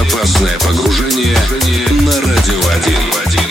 Безопасное погружение на радио 1.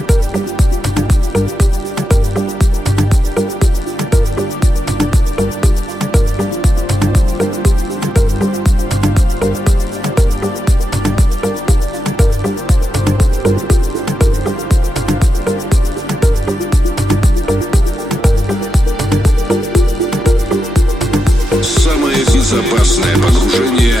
Безопасное погружение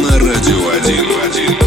на Радио 1.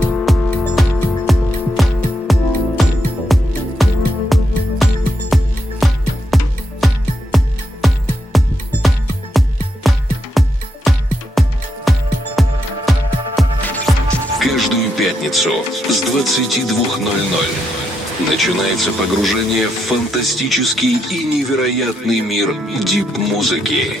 Начинается погружение в фантастический и невероятный мир дип-музыки.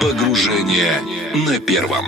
Погружение на первом.